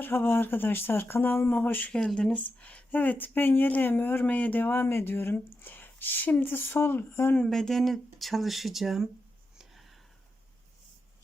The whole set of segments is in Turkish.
Merhaba arkadaşlar kanalıma hoş geldiniz. Evet ben yeleğimi örmeye devam ediyorum. Şimdi sol ön bedeni çalışacağım.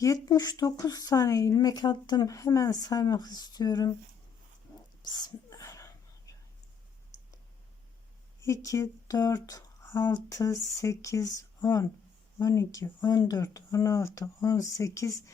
79 tane ilmek attım. Hemen saymak istiyorum. Bismillahirrahmanirrahim. 2, 4, 6, 8, 10, 12, 14, 16, 18,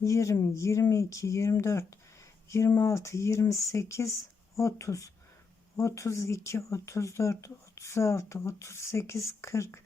20, 22, 24, 26, 28, 30, 32, 34, 36, 38, 40,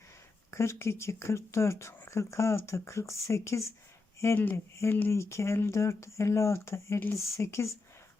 42, 44, 46, 48, 50, 52, 54, 56, 58,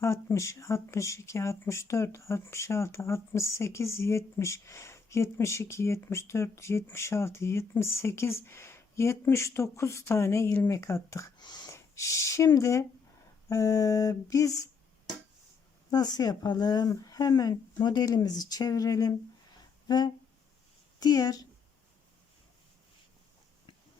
60, 62, 64, 66, 68, 70, 72, 74, 76, 78, 79 tane ilmek attık. Şimdi e, biz nasıl yapalım? Hemen modelimizi çevirelim ve diğer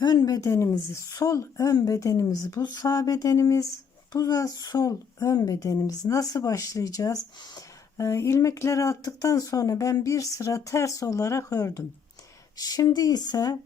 ön bedenimizi sol ön bedenimizi bu sağ bedenimiz bu da sol ön bedenimiz nasıl başlayacağız? E, ilmekleri attıktan sonra ben bir sıra ters olarak ördüm. Şimdi ise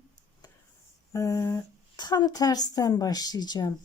e, tam tersten başlayacağım.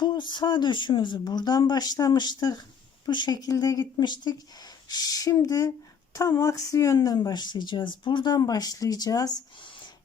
Bu sağ döşümüzü buradan başlamıştık. Bu şekilde gitmiştik. Şimdi tam aksi yönden başlayacağız. Buradan başlayacağız.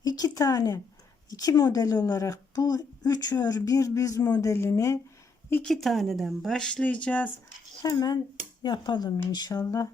İki tane iki model olarak bu üç ör bir biz modelini iki taneden başlayacağız. Hemen yapalım inşallah.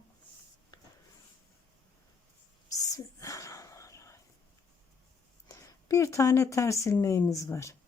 Bir tane ters ilmeğimiz var.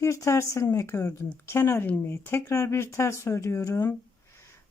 Bir ters ilmek ördüm. Kenar ilmeği tekrar bir ters örüyorum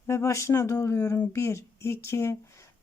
ve başına doluyorum. 1 2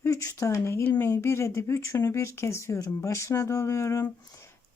3 tane ilmeği bir edip üçünü bir kesiyorum. Başına doluyorum.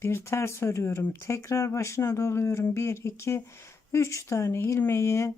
Bir ters örüyorum. Tekrar başına doluyorum. 1 2 3 tane ilmeği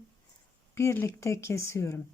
birlikte kesiyorum.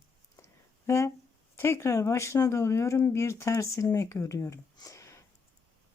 Ve tekrar başına doluyorum. Bir ters ilmek örüyorum.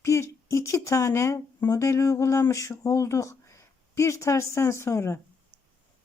Bir iki tane model uygulamış olduk. Bir tersten sonra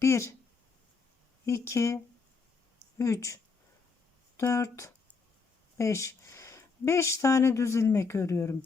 1 2 3 4 5 5 tane düz ilmek örüyorum.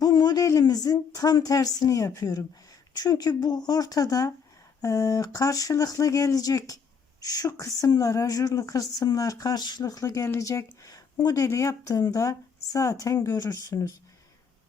Bu modelimizin tam tersini yapıyorum. Çünkü bu ortada e, karşılıklı gelecek şu kısımlar ajurlu kısımlar karşılıklı gelecek. Modeli yaptığımda zaten görürsünüz.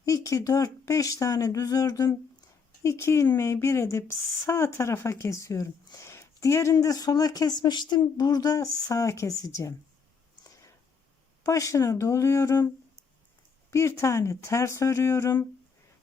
2 4 5 tane düz ördüm. 2 ilmeği bir edip sağ tarafa kesiyorum. Diğerinde sola kesmiştim. Burada sağa keseceğim. Başına doluyorum. Bir tane ters örüyorum.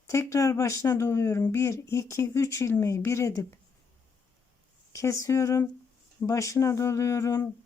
Tekrar başına doluyorum. 1 2 3 ilmeği bir edip kesiyorum. Başına doluyorum.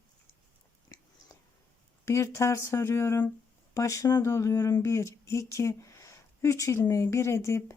Bir ters örüyorum. Başına doluyorum. 1 2 3 ilmeği bir edip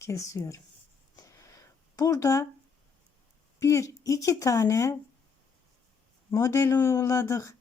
kesiyorum. Burada bir iki tane model uyguladık.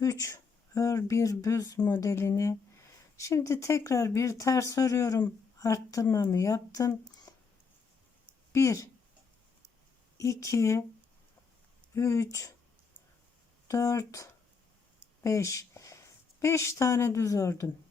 3 ör bir büz modelini. Şimdi tekrar bir ters örüyorum. Arttırmamı yaptım. 1 2 3 4 5 5 tane düz ördüm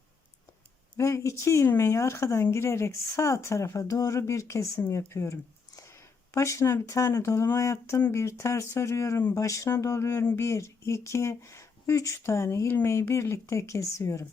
ve iki ilmeği arkadan girerek sağ tarafa doğru bir kesim yapıyorum. Başına bir tane dolama yaptım. Bir ters örüyorum. Başına doluyorum. 1, 2, 3 tane ilmeği birlikte kesiyorum.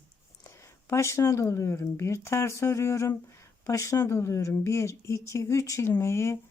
Başına doluyorum. Bir ters örüyorum. Başına doluyorum. 1, 2, 3 ilmeği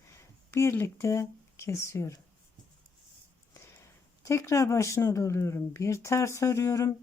birlikte kesiyorum. Tekrar başına doluyorum. Bir ters örüyorum.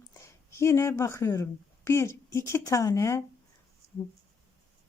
Yine bakıyorum bir iki tane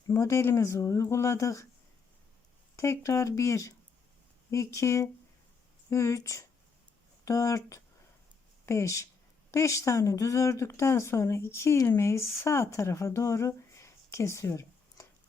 modelimizi uyguladık. Tekrar 1 2 3 4 5 5 tane düz ördükten sonra 2 ilmeği sağ tarafa doğru kesiyorum.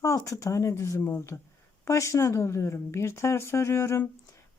6 tane düzüm oldu. Başına doluyorum. Bir ters örüyorum.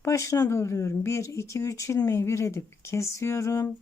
Başına doluyorum. 1 2 3 ilmeği bir edip kesiyorum.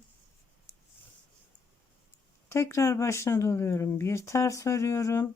Tekrar başına doluyorum. Bir ters örüyorum.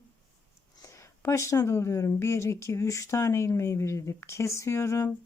Başına doluyorum. 1, 2, 3 tane ilmeği bir edip kesiyorum.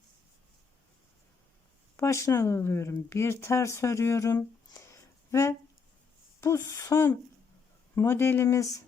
Başına doluyorum. Bir ters örüyorum. Ve bu son modelimiz.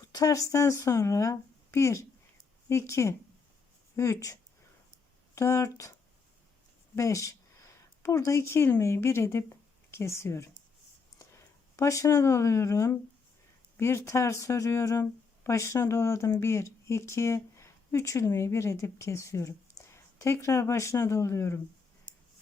Bu tersten sonra 1, 2, 3, 4, 5. Burada iki ilmeği bir edip kesiyorum. Başına doluyorum. Bir ters örüyorum. Başına doladım. 1, 2, 3 ilmeği bir edip kesiyorum. Tekrar başına doluyorum.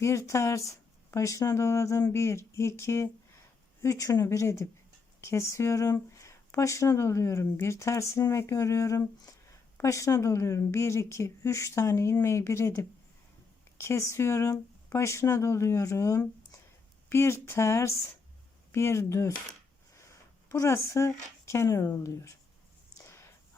Bir ters. Başına doladım. 1, 2, üçünü bir edip kesiyorum. Başına doluyorum. Bir ters ilmek örüyorum. Başına doluyorum. 1, 2, 3 tane ilmeği bir edip kesiyorum. Başına doluyorum. Bir ters, bir düz. Burası kenar oluyor.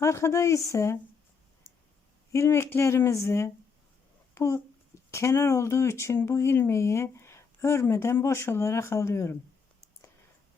Arkada ise ilmeklerimizi bu kenar olduğu için bu ilmeği örmeden boş olarak alıyorum.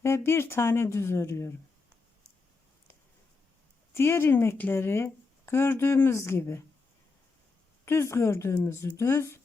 Ve bir tane düz örüyorum. Diğer ilmekleri gördüğümüz gibi düz gördüğümüzü düz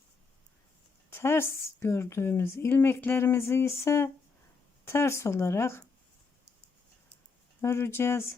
ters gördüğümüz ilmeklerimizi ise ters olarak öreceğiz.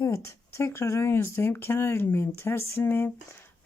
Evet tekrar ön yüzdeyim. Kenar ilmeğim ters ilmeğim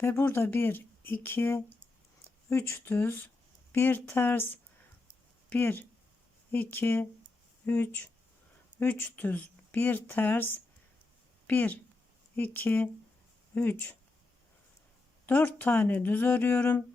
ve burada 1 2 3 düz bir ters 1 2 3 3 düz bir ters 1 2 3 4 tane düz örüyorum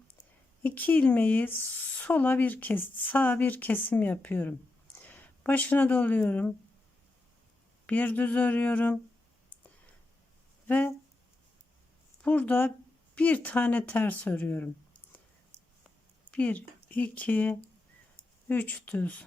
2 ilmeği sola bir kes sağa bir kesim yapıyorum. Başına doluyorum. Bir düz örüyorum. Ve burada bir tane ters örüyorum. 1 2 3 düz.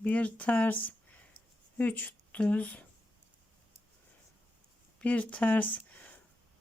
Bir ters 3 düz. Bir ters.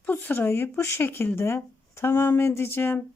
Bu sırayı bu şekilde tamam edeceğim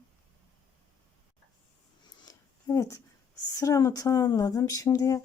Evet sıramı tamamladım şimdi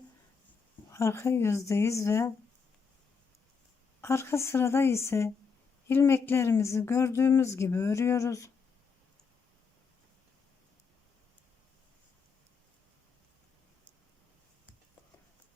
arka yüzdeyiz ve arka sırada ise ilmeklerimizi gördüğümüz gibi örüyoruz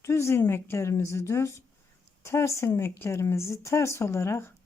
düz ilmeklerimizi düz ters ilmeklerimizi ters olarak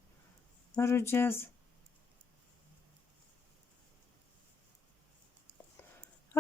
öreceğiz.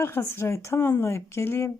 Arka sırayı tamamlayıp geleyim.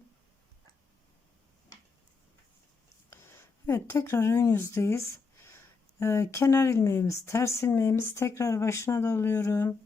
Evet tekrar ön yüzdeyiz. Ee, kenar ilmeğimiz ters ilmeğimiz tekrar başına doluyorum.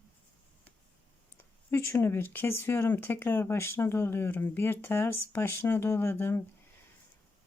Üçünü bir kesiyorum. Tekrar başına doluyorum. Bir ters başına doladım.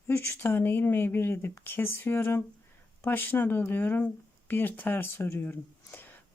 3 tane ilmeği bir edip kesiyorum. Başına doluyorum. Bir ters örüyorum.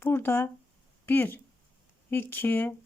Burada 1 2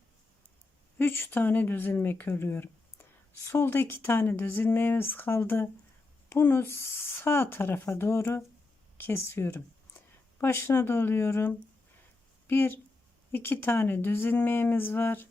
3 tane düz ilmek örüyorum. Solda 2 tane düz ilmeğimiz kaldı. Bunu sağ tarafa doğru kesiyorum. Başına doluyorum. 1 2 tane düz ilmeğimiz var.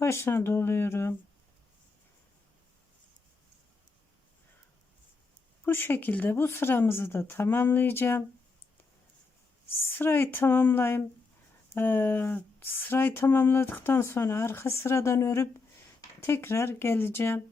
Başına doluyorum. Bu şekilde bu sıramızı da tamamlayacağım. Sırayı tamamlayayım. Ee, sırayı tamamladıktan sonra arka sıradan örüp tekrar geleceğim.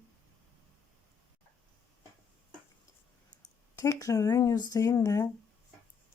Tekrar ön yüzdeyim ve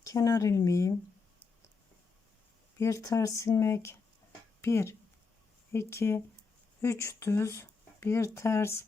kenar ilmeğim. Bir ters ilmek. Bir iki üç düz. Bir ters.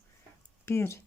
Bir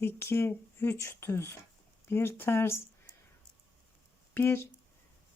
2 3 düz. Bir ters. Bir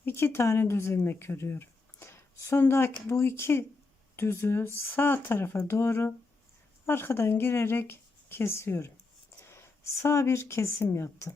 iki tane düz ilmek örüyorum sondaki bu iki düzü sağ tarafa doğru arkadan girerek kesiyorum. Sağ bir kesim yaptım.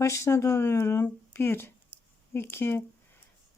Başına doluyorum. 1 2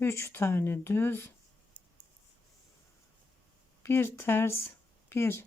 3 tane düz. Bir ters 1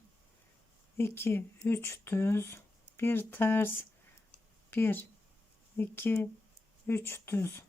2 3 düz. Bir ters bir iki üç düz.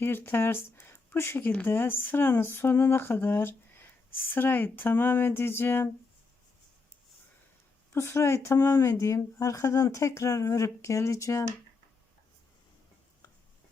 Bir ters bu şekilde sıranın sonuna kadar sırayı tamam edeceğim. Bu sırayı tamam edeyim. Arkadan tekrar örüp geleceğim.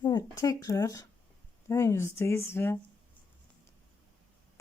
Evet tekrar ön yüzdeyiz ve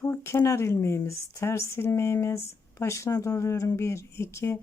bu kenar ilmeğimiz, ters ilmeğimiz. Başına doluyorum 1, 2,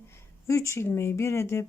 3 ilmeği bir edip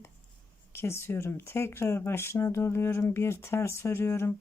kesiyorum. Tekrar başına doluyorum. Bir ters örüyorum.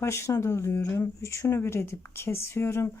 Başına doluyorum. Üçünü bir edip kesiyorum.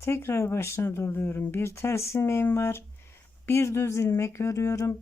Tekrar başına doluyorum. Bir ters ilmeğim var. Bir düz ilmek örüyorum.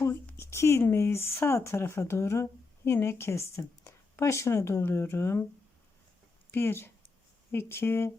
Bu iki ilmeği sağ tarafa doğru yine kestim. Başına doluyorum. 1 2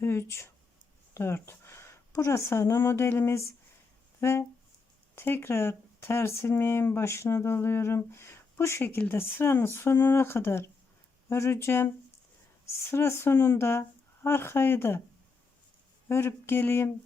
3 4 Burası ana modelimiz ve tekrar ters ilmeğin başına doluyorum. Bu şekilde sıranın sonuna kadar öreceğim. Sıra sonunda arkayı da örüp geleyim.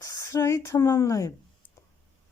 Sırayı tamamlayayım.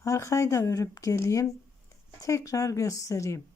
Arkayı da örüp geleyim. Tekrar göstereyim.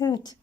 Evet.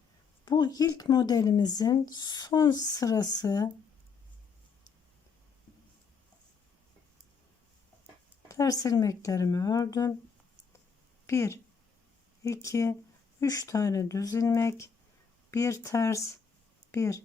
Bu ilk modelimizin son sırası ters ilmeklerimi ördüm. 1 2 3 tane düz ilmek, bir ters, 1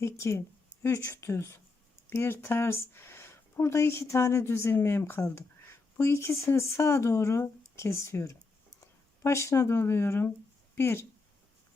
2 3 düz, bir ters. Burada iki tane düz ilmeğim kaldı. Bu ikisini sağa doğru kesiyorum. Başına doluyorum. 1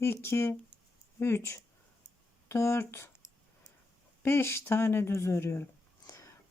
2 3 4 5 tane düz örüyorum.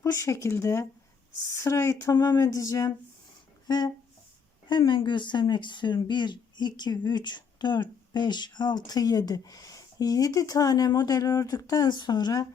Bu şekilde sırayı tamam edeceğim ve hemen göstermek istiyorum. 1 2 3 4 5 6 7 7 tane model ördükten sonra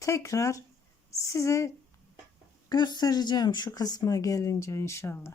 tekrar size göstereceğim şu kısma gelince inşallah.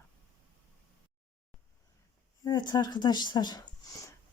Evet arkadaşlar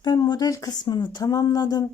ben model kısmını tamamladım.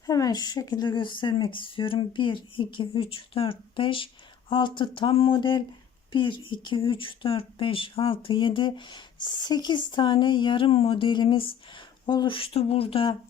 Hemen şu şekilde göstermek istiyorum. 1 2 3 4 5 6 tam model 1 2 3 4 5 6 7 8 tane yarım modelimiz oluştu burada.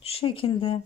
Şu şekilde.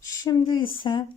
Şimdi ise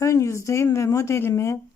ön yüzdeyim ve modelimi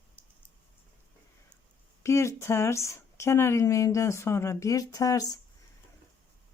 bir ters kenar ilmeğimden sonra bir ters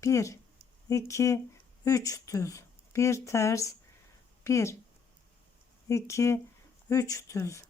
1 2 3 düz bir ters 1 2 3 düz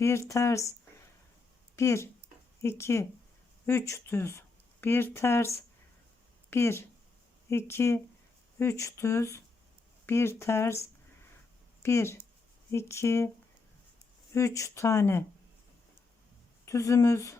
bir ters 1 2 3 düz bir ters 1 2 3 düz bir ters 1 2 3 tane. Düzümüz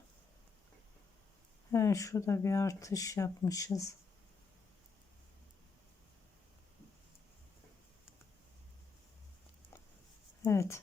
Hemen şurada bir artış yapmışız. Evet.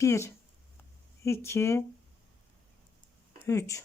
1 2 3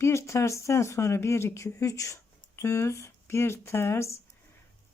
bir tersten sonra 1 2 3 düz. Bir ters.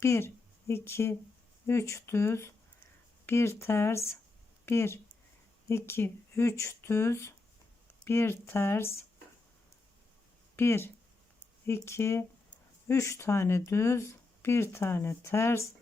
1 2 3 düz. Bir ters. 1 2 3 düz. Bir ters. 1 2 3 tane düz. Bir tane ters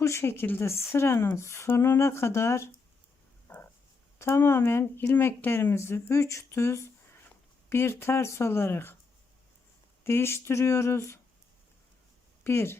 bu şekilde sıranın sonuna kadar tamamen ilmeklerimizi 3 düz bir ters olarak değiştiriyoruz. 1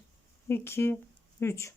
2 3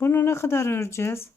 bunu ne kadar öreceğiz?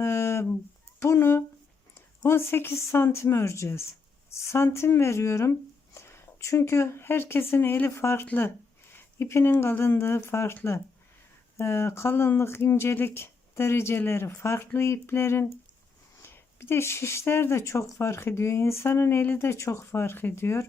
Ee, bunu 18 santim öreceğiz. Santim veriyorum. Çünkü herkesin eli farklı İpinin kalınlığı farklı. Ee, kalınlık, incelik dereceleri farklı iplerin. Bir de şişler de çok fark ediyor. İnsanın eli de çok fark ediyor.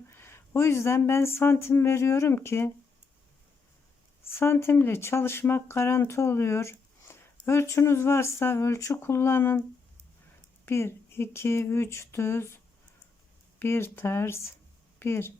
O yüzden ben santim veriyorum ki santimle çalışmak garanti oluyor. Ölçünüz varsa ölçü kullanın. 1 2 3 düz 1 ters 1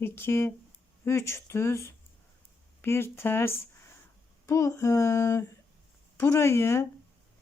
2 3 düz bir ters bu e, burayı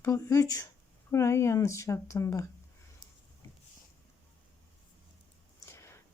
bu üç burayı yanlış yaptım bak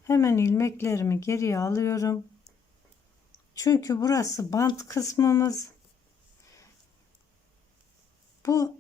Hemen ilmeklerimi geriye alıyorum. Çünkü burası bant kısmımız. Bu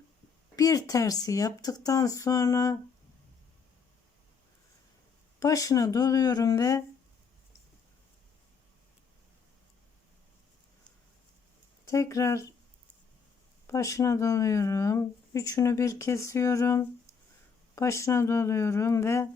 bir tersi yaptıktan sonra başına doluyorum ve tekrar başına doluyorum. Üçünü bir kesiyorum. Başına doluyorum ve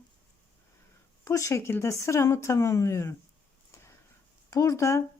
bu şekilde sıramı tamamlıyorum. Burada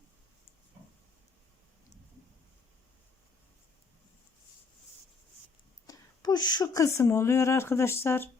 bu şu kısım oluyor arkadaşlar.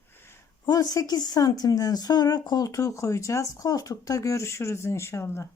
18 santimden sonra koltuğu koyacağız. Koltukta görüşürüz inşallah.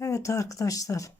Evet arkadaşlar.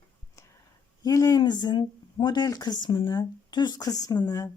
Yeleğimizin model kısmını, düz kısmını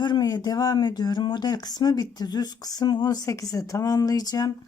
örmeye devam ediyorum. Model kısmı bitti. Düz kısım 18'e tamamlayacağım.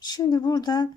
Şimdi burada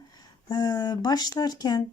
e, başlarken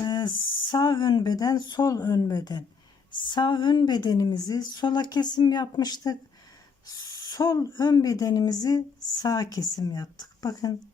e, sağ ön beden, sol ön beden. Sağ ön bedenimizi sola kesim yapmıştık. Sol ön bedenimizi sağ kesim yaptık. Bakın.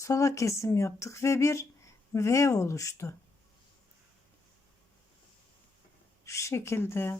Sola kesim yaptık ve bir V oluştu. Şu şekilde.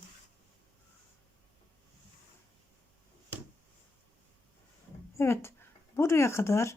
Evet. Buraya kadar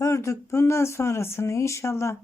ördük. Bundan sonrasını inşallah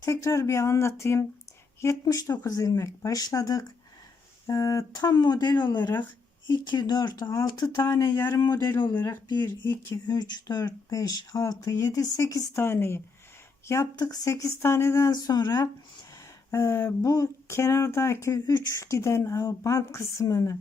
tekrar bir anlatayım. 79 ilmek başladık. Ee, tam model olarak 2, 4, 6 tane yarım model olarak 1, 2, 3, 4, 5, 6, 7, 8 taneyi yaptık. 8 taneden sonra ee, bu kenardaki 3 giden e, bant kısmını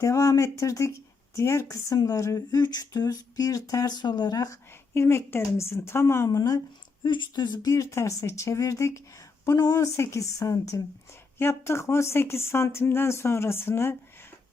devam ettirdik. Diğer kısımları 3 düz bir ters olarak ilmeklerimizin tamamını 3 düz bir terse çevirdik. Bunu 18 santim yaptık. 18 santimden sonrasını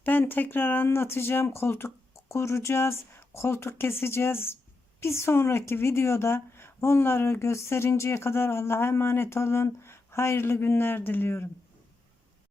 ben tekrar anlatacağım. Koltuk kuracağız. Koltuk keseceğiz. Bir sonraki videoda onları gösterinceye kadar Allah'a emanet olun. Hayırlı günler diliyorum.